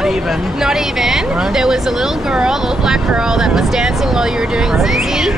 Not even. not even, Right. there was a little girl, a little black girl that was dancing while you were doing ZZ.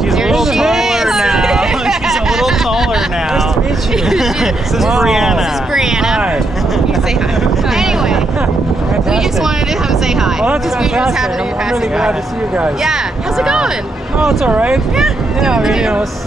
She's There a little she taller is. now. She's a little taller now. Nice to meet you. This is Wow. Brianna. This is Brianna. Hi. You say hi. Anyway, we just wanted to have say hi. Well, that's because we just fantastic. happened to be I'm, I'm really glad to see you guys. Yeah, how's it going? Oh, it's all right. Yeah, Yeah, doing you know, it's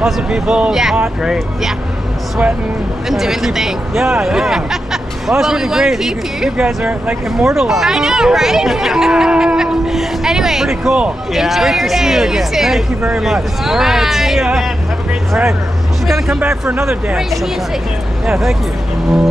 lots of people, Yeah. hot, Great. Yeah. sweating. And trying to doing the thing. Yeah, yeah. Well, Well, that's we really great. you, you. you guys are like immortalized. I know, right? anyway, Pretty cool. Yeah. enjoy Great your to see you day. again. too. Thank you very much. All right, Bye. see ya. Have a great day. All right, she's gonna come back for another dance. Great music. Yeah, thank you.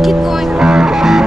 Keep going.